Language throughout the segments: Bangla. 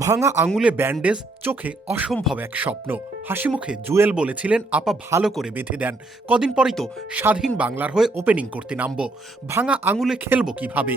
ভাঙা আঙুলে ব্যান্ডেজ, চোখে অসম্ভব এক স্বপ্ন। হাসি মুখে জুয়েল বলেছিলেন, আপা ভালো করে বেঁধে দেন। কদিন পরেই তো স্বাধীন বাংলার হয়ে ওপেনিং করতে নামবো। ভাঙা আঙুলে খেলব কীভাবে?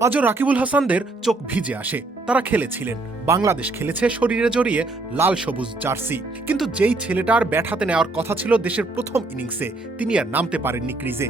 আজও রাকিবুল হাসানদের চোখ ভিজে আসে। তারা খেলেছিলেন। বাংলাদেশ খেলেছে শরীরে জড়িয়ে লাল সবুজ জার্সি। কিন্তু যেই ছেলেটার ব্যাট হাতে নেওয়ার কথা ছিল দেশের প্রথম ইনিংসে তিনি আর নামতে পারেননি ক্রিজে।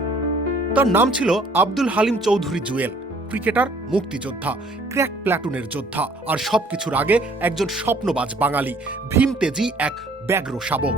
তার নাম ছিল আব্দুল হালিম চৌধুরী জুয়েল। ক্রিকেটার, মুক্তিযোদ্ধা, ক্র্যাক প্ল্যাটুনের যোদ্ধা আর সবকিছুর আগে একজন স্বপ্নবাজ বাঙালি, ভীম তেজি এক ব্যাঘ্র শাবক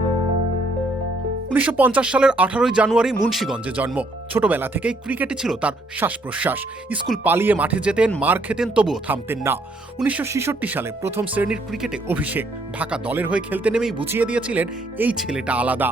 উনিশশো সালের আঠারোই জানুয়ারি মুন্সীগঞ্জে জন্ম। ছোটবেলা থেকেই ক্রিকেটই ছিল তার শ্বাস প্রশ্বাস স্কুল পালিয়ে মাঠে যেতেন, মার খেতেন, তবুও থামতেন না। উনিশশো ছেষট্টি সালে প্রথম শ্রেণির ক্রিকেটে অভিষেক। ঢাকা দলের হয়ে খেলতে নেমেই বুঝিয়ে দিয়েছিলেন, এই ছেলেটা আলাদা।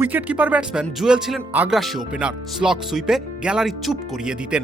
উইকেট কিপার ব্যাটসম্যান জুয়েল ছিলেন আগ্রাসী ওপেনার স্লক সুইপে গ্যালারি চুপ করিয়ে দিতেন।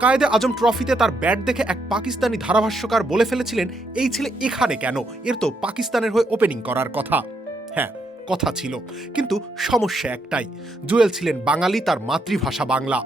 কায়েদে আজম ট্রফিতে তার ব্যাট দেখে এক পাকিস্তানি ধারাভাষ্যকার বলে ফেলেছিলেন, এই ছেলে এখানে কেন? এর তো পাকিস্তানের হয়ে ওপেনিং করার কথা। হ্যাঁ কথা ছিল, কিন্তু সমস্যা একটাই। জুয়েল ছিলেন বাঙালি, তার মাতৃভাষা বাংলা।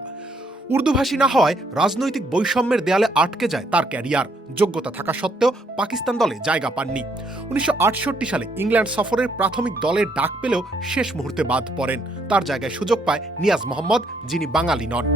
উর্দুভাষী না হওয়ায় রাজনৈতিক বৈষম্যের দেয়ালে আটকে যায় তার ক্যারিয়ার। যোগ্যতা থাকা সত্ত্বেও পাকিস্তান দলে জায়গা পাননি। উনিশশো আটষট্টি সালে ইংল্যান্ড সফরের প্রাথমিক দলের ডাক পেলেও শেষ মুহূর্তে বাদ পড়েন। তার জায়গায় সুযোগ পায় নিয়াজ মোহাম্মদ, যিনি বাঙালি নন।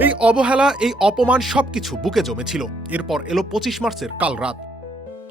এই অবহেলা, এই অপমান সবকিছু বুকে জমেছিল। এরপর এলো পঁচিশ মার্চের কাল রাত।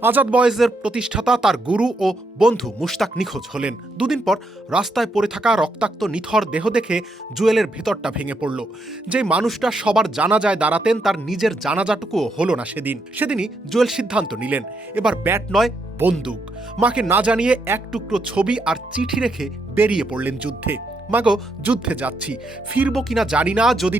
আজাদ বয়েজের প্রতিষ্ঠাতা তার গুরু ও বন্ধু মুশতাক নিখোঁজ হলেন। দুদিন পর রাস্তায় পড়ে থাকা রক্তাক্ত নিথর দেহ দেখে জুয়েলের ভেতরটা ভেঙে পড়ল। যে মানুষটা সবার জানাজায় দাঁড়াতেন, তার নিজের জানাজাটুকুও হলো না সেদিন। সেদিনই জুয়েল সিদ্ধান্ত নিলেন, এবার ব্যাট নয়, বন্দুক। মাকে না জানিয়ে এক টুকরো ছবি আর চিঠি রেখে বেরিয়ে পড়লেন যুদ্ধে। মাগো, যুদ্ধে যাচ্ছি। ফিরবো কিনা জানি না, যদি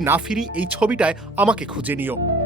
না ফিরি এই ছবিটায় আমাকে খুঁজে নিও।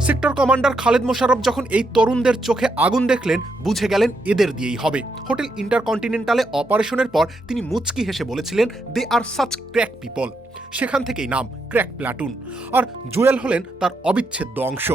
সেক্টর কমান্ডার খালেদ মোশারফ যখন এই তরুণদের চোখে আগুন দেখলেন, বুঝে গেলেন এদের দিয়েই হবে। হোটেল ইন্টারকন্টিনেন্টালে অপারেশনের পর তিনি মুচকি হেসে বলেছিলেন they are such crack people সেখান থেকেই নাম ক্র্যাক প্লাটুন আর জুয়েল হলেন তার অবিচ্ছেদ্য অংশ।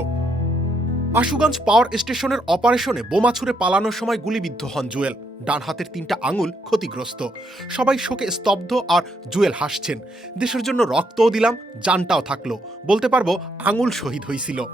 আশুগঞ্জ পাওয়ার স্টেশনের অপারেশনে বোমা ছুড়ে পালানোর সময় গুলিবিদ্ধ হন জুয়েল। ডান হাতের তিনটা আঙুল ক্ষতিগ্রস্ত। সবাই শোকে স্তব্ধ আর জুয়েল হাসছেন। দেশের জন্য রক্তও দিলাম, জানটাও থাকল। বলতে পারব, আঙুল শহীদ হয়েছিল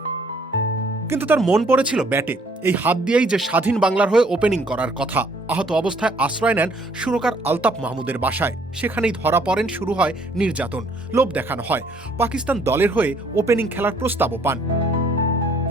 কিন্তু তার মন পড়েছিল ব্যাটে। এই হাত দিয়েই যে স্বাধীন বাংলার হয়ে ওপেনিং করার কথা। আহত অবস্থায় আশ্রয় নেন সুরকার আলতাফ মাহমুদের বাসায়। সেখানেই ধরা পড়েন, শুরু হয় নির্যাতন, লোভ দেখানো হয়। পাকিস্তান দলের হয়ে ওপেনিং খেলার প্রস্তাবও পান।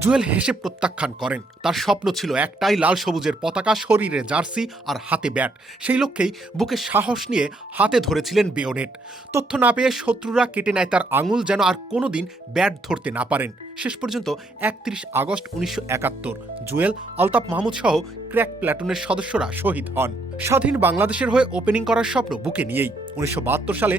জুয়েল হেসে প্রত্যাখ্যান করেন। তার স্বপ্ন ছিল একটাই, লাল সবুজের পতাকা, শরীরে জার্সি আর হাতে ব্যাট। সেই লক্ষ্যেই বুকে সাহস নিয়ে হাতে ধরেছিলেন বেওনেট। তথ্য না পেয়ে শত্রুরা কেটে নেয় তার আঙুল যেন আর কোনোদিন ব্যাট ধরতে না পারেন। শেষ পর্যন্ত একত্রিশ আগস্ট উনিশশো একাত্তর, জুয়েল আলতাফ মাহমুদ সহ ক্র্যাক প্ল্যাটুনের সদস্যরা শহীদ হন। স্বাধীন বাংলাদেশের হয়ে ওপেনিং করার স্বপ্ন বুকে নিয়েই উনিশশো বাহাত্তর সালে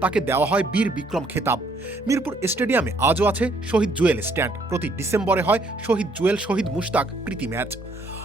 তাকে দেওয়া হয় বীর বিক্রম খেতাব। মিরপুর স্টেডিয়ামে আজও আছে শহীদ জুয়েল স্ট্যান্ড। প্রতি ডিসেম্বরে হয় শহীদ জুয়েল শহীদ মুশতাক প্রীতি ম্যাচ।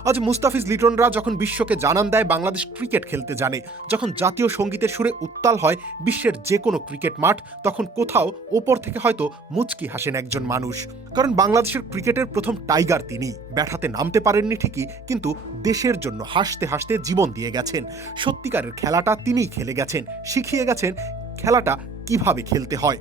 আজ মুস্তাফিজ লিটনরা যখন বিশ্বকে জানান দেয় বাংলাদেশ ক্রিকেট খেলতে জানে, যখন জাতীয় সঙ্গীতের সুরে উত্তাল হয় বিশ্বের যে কোনো ক্রিকেট মাঠ, তখন কোথাও ওপর থেকে হয়তো মুচকি হাসেন একজন মানুষ। কারণ বাংলাদেশের ক্রিকেটের প্রথম টাইগার তিনি। ব্যাটাতে নামতে পারেননি ঠিকই, কিন্তু দেশের জন্য হাসতে হাসতে জীবন দিয়ে গেছেন। সত্যিকারের খেলাটা তিনিই খেলে গেছেন, শিখিয়ে গেছেন খেলাটা কীভাবে খেলতে হয়।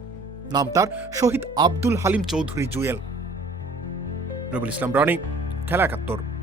নাম তার শহীদ আব্দুল হালিম চৌধুরী জুয়েল। রবুল ইসলাম রনি, খেলা একাত্তর।